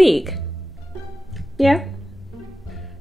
Monique. Yeah.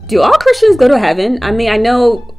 Do all Christians go to heaven? I mean, I know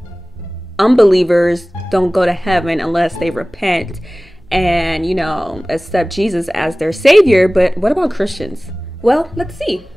unbelievers don't go to heaven unless they repent and, you know, accept Jesus as their savior, but what about Christians? Well, let's see.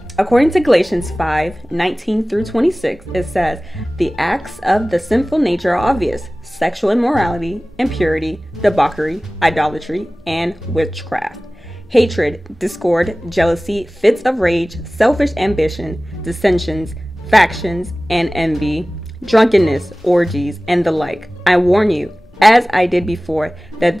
According to Galatians 5 19 through 26, it says, The acts of the sinful nature are obvious sexual immorality, impurity, debauchery, idolatry, and witchcraft. Hatred, discord, jealousy, fits of rage, selfish ambition, dissensions, factions, and envy, drunkenness, orgies, and the like. I warn you, as I did before, that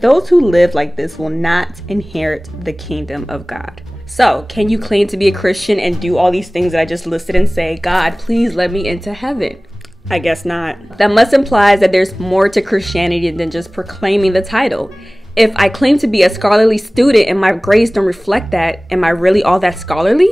those who live like this will not inherit the kingdom of God. So, can you claim to be a Christian and do all these things that I just listed and say, God, please let me into heaven? I guess not. That must imply that there's more to Christianity than just proclaiming the title. If I claim to be a scholarly student and my grades don't reflect that, am I really all that scholarly?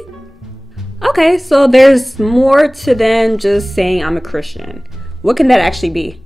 Okay, so there's more to than just saying I'm a Christian. What can that actually be?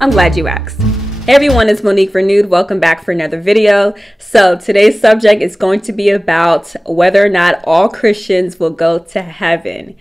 I'm glad you asked. Hey everyone, it's Monique Renewed. Welcome back for another video. So today's subject is going to be about whether or not all Christians will go to heaven.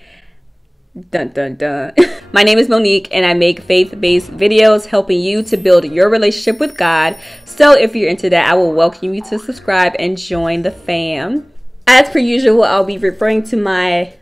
Dun dun dun. My name is Monique and I make faith-based videos helping you to build your relationship with God. So if you're into that, I will welcome you to subscribe and join the fam. As per usual, I'll be referring to my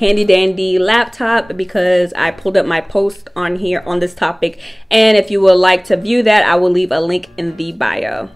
handy dandy laptop because I pulled up my post on here on this topic. And if you would like to view that, I will leave a link in the bio.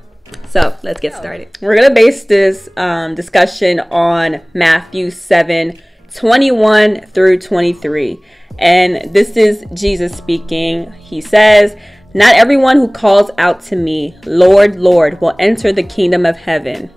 So let's get started. We're going to base this um, discussion on Matthew 7 21 through 23. And this is Jesus speaking. He says, Not everyone who calls out to me, Lord, Lord, will enter the kingdom of heaven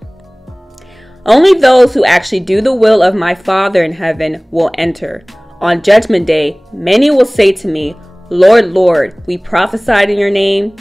only those who actually do the will of my Father in heaven will enter. On judgment day, many will say to me, Lord, Lord, we prophesied in your name,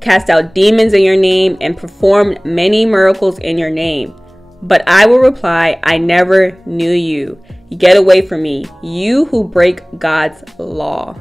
cast out demons in your name, and performed many miracles in your name. But I will reply, I never knew you. Get away from me, you who break God's law.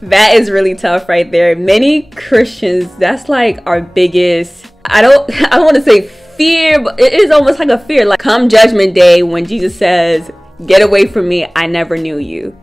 That is really tough right there. Many Christians, that's like our biggest I don't I don't want to say fear, but it is almost like a fear. Like come judgment day when Jesus says, Get away from me, I never knew you.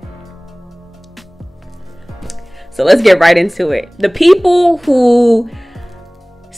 So let's get right into it. The people who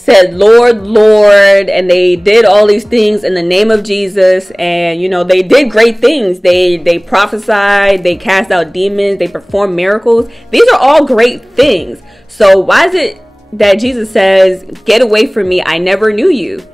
said Lord, Lord, and they did all these things in the name of Jesus, and you know, they did great things. They they prophesied, they cast out demons, they performed miracles. These are all great things. So why is it that Jesus says, Get away from me, I never knew you?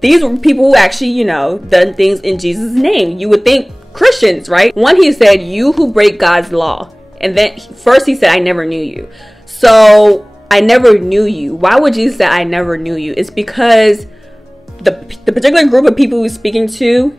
These were people who actually, you know, done things in Jesus' name. You would think Christians, right? One, he said, You who break God's law. And then first he said, I never knew you. So I never knew you. Why would Jesus say, I never knew you? It's because the, the particular group of people he was speaking to,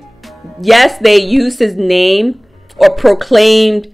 yes, they used his name or proclaimed,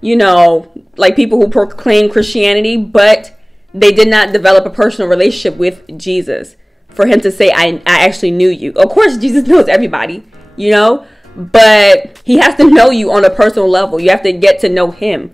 you know, like people who proclaim Christianity, but they did not develop a personal relationship with Jesus for him to say, I, I actually knew you. Of course, Jesus knows everybody, you know, but he has to know you on a personal level. You have to get to know him.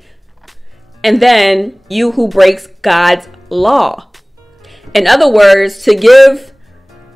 And then you who breaks God's law. In other words, to give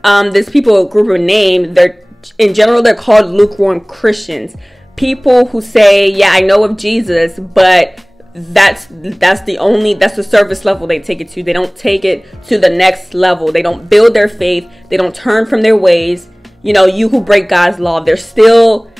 um, this people group a name, they're in general they're called lukewarm Christians. People who say, "Yeah, I know of Jesus, but that's that's the only that's the service level they take it to they don't take it to the next level they don't build their faith they don't turn from their ways you know you who break god's law they're still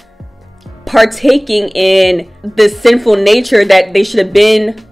partaking in the sinful nature that they should have been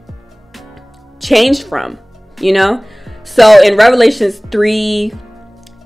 changed from you know so in revelations 3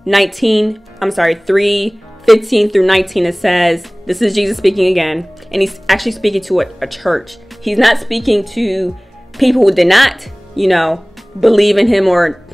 19 i'm sorry 3 15 through 19 it says this is jesus speaking again and he's actually speaking to a, a church He's not speaking to people who did not, you know, believe in him or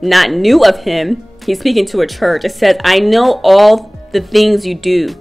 not knew of him. He's speaking to a church. It says, I know all the things you do,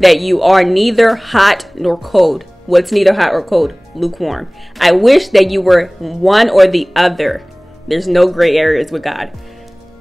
that you are neither hot nor cold. What's neither hot or cold? Lukewarm. I wish that you were one or the other. There's no gray areas with God.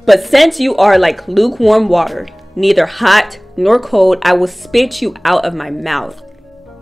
But since you are like lukewarm water, neither hot nor cold, I will spit you out of my mouth.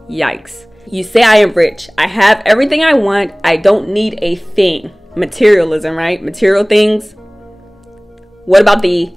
Yikes. You say I am rich. I have everything I want. I don't need a thing. Materialism, right? Material things. What about the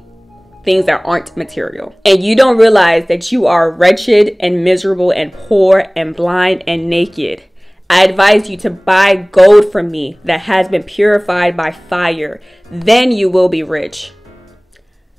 things that aren't material. And you don't realize that you are wretched and miserable and poor and blind and naked. I advise you to buy gold from me that has been purified by fire. Then you will be rich.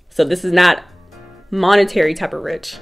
So this is not monetary type of rich.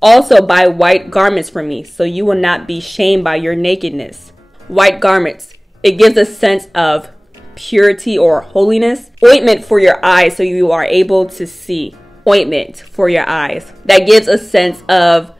Also buy white garments from me so you will not be shamed by your nakedness. White garments. It gives a sense of purity or holiness. Ointment for your eyes so you are able to see. Ointment for your eyes. That gives a sense of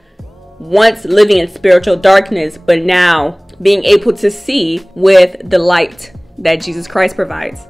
once living in spiritual darkness, but now being able to see with the light that Jesus Christ provides.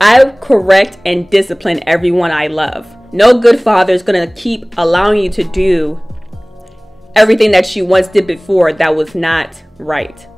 I correct and discipline everyone I love. No good father is going to keep allowing you to do everything that you once did before that was not right.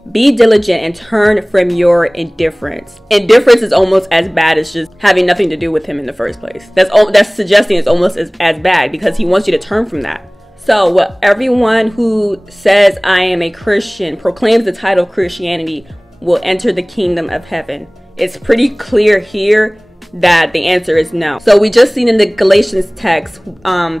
Be diligent and turn from your indifference. Indifference is almost as bad as just having nothing to do with him in the first place. That's that's suggesting it's almost as, as bad because he wants you to turn from that. So, what everyone who says I am a Christian, proclaims the title of Christianity, will enter the kingdom of heaven. It's pretty clear here that the answer is no. So we just seen in the Galatians text, um,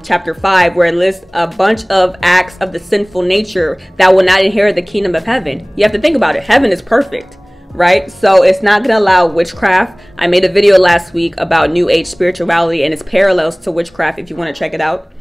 chapter 5, where it lists a bunch of acts of the sinful nature that will not inherit the kingdom of heaven. You have to think about it. Heaven is perfect, right? So it's not going to allow witchcraft. I made a video last week about New Age spirituality and its parallels to witchcraft if you want to check it out.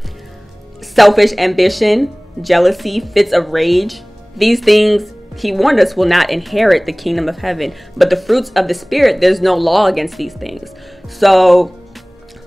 Selfish ambition, jealousy, fits of rage. These things he warned us will not inherit the kingdom of heaven. But the fruits of the Spirit, there's no law against these things. So,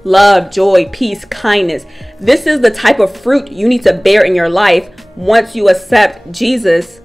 love, joy, peace, kindness. This is the type of fruit you need to bear in your life once you accept Jesus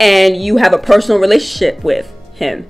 and you have a personal relationship with Him.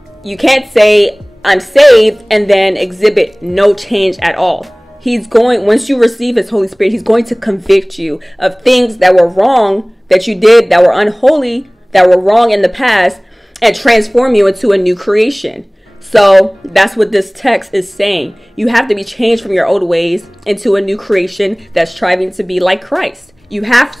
You can't say, I'm saved, and then exhibit no change at all. He's going, once you receive His Holy Spirit, He's going to convict you of things that were wrong that you did that were unholy, that were wrong in the past, and transform you into a new creation. So that's what this text is saying. You have to be changed from your old ways into a new creation that's striving to be like Christ. You have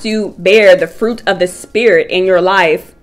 to bear the fruit of the Spirit in your life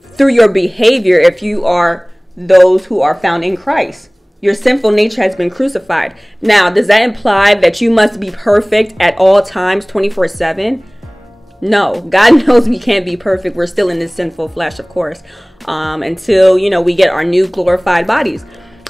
through your behavior if you are those who are found in Christ. Your sinful nature has been crucified. Now, does that imply that you must be perfect at all times 24 7? No, God knows we can't be perfect. We're still in this sinful flesh, of course, um, until, you know, we get our new glorified bodies.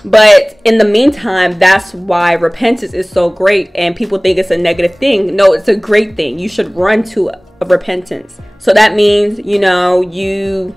But in the meantime, that's why repentance is so great and people think it's a negative thing. No, it's a great thing. You should run to repentance. So that means, you know, you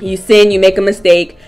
you sin, you make a mistake,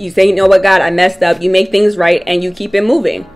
you say, you know what, God, I messed up, you make things right, and you keep it moving.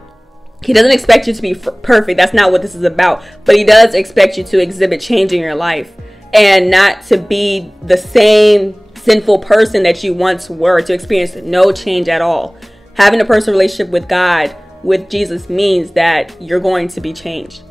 He doesn't expect you to be perfect. That's not what this is about. But he does expect you to exhibit change in your life and not to be the same sinful person that you once were, to experience no change at all. Having a personal relationship with God, with Jesus, means that you're going to be changed.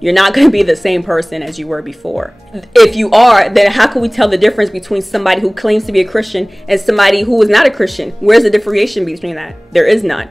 You're not going to be the same person as you were before. If you are, then how can we tell the difference between somebody who claims to be a Christian and somebody who is not a Christian? Where's the differentiation between that? There is none.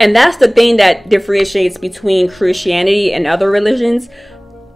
And that's the thing that differentiates between Christianity and other religions.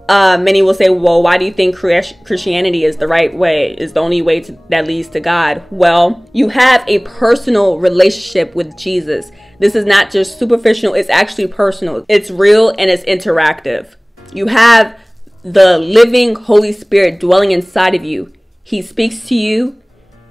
Uh, many will say, well, why do you think Christianity is the right way, is the only way to, that leads to God? Well, you have a personal relationship with Jesus. This is not just superficial, it's actually personal. It's real and it's interactive. You have the living Holy Spirit dwelling inside of you. He speaks to you.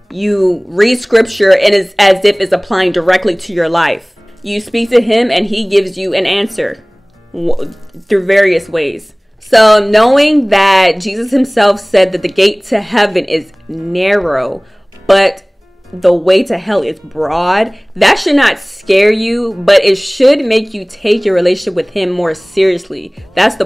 You read scripture and it's as if it's applying directly to your life. You speak to him and he gives you an answer through various ways. So, knowing that Jesus himself said that the gate to heaven is narrow, but the way to hell is broad, that should not scare you, but it should make you take your relationship with him more seriously. That's the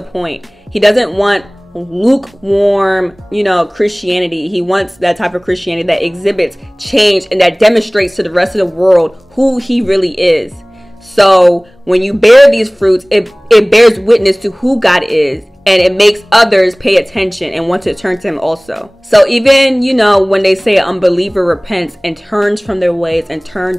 point. He doesn't want lukewarm, you know, Christianity. He wants that type of Christianity that exhibits change and that demonstrates to the rest of the world who he really is. So when you bear these fruits, it, it bears witness to who God is and it makes others pay attention and want to turn to him also. So even, you know, when they say unbeliever repents and turns from their ways and turn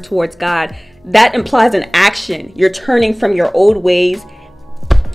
towards God, that implies an action. You're turning from your old ways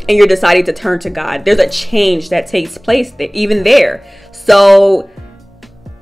and you're deciding to turn to God. There's a change that takes place there, even there. So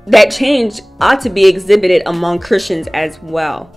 that change ought to be exhibited among Christians as well.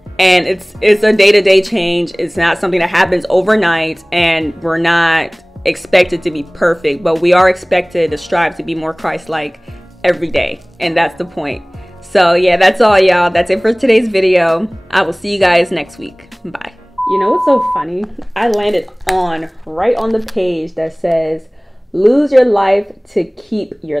and it's it's a day-to-day change it's not something that happens overnight and we're not expected to be perfect but we are expected to strive to be more christ-like every day and that's the point. So yeah that's all y'all. That's it for today's video. I will see you guys next week. Bye. You know what's so funny? I landed on right on the page that says lose your life to keep your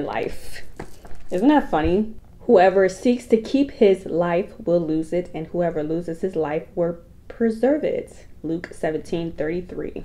life. Isn't that funny? Whoever seeks to keep his life will lose it, and whoever loses his life will preserve it. Luke 17 33.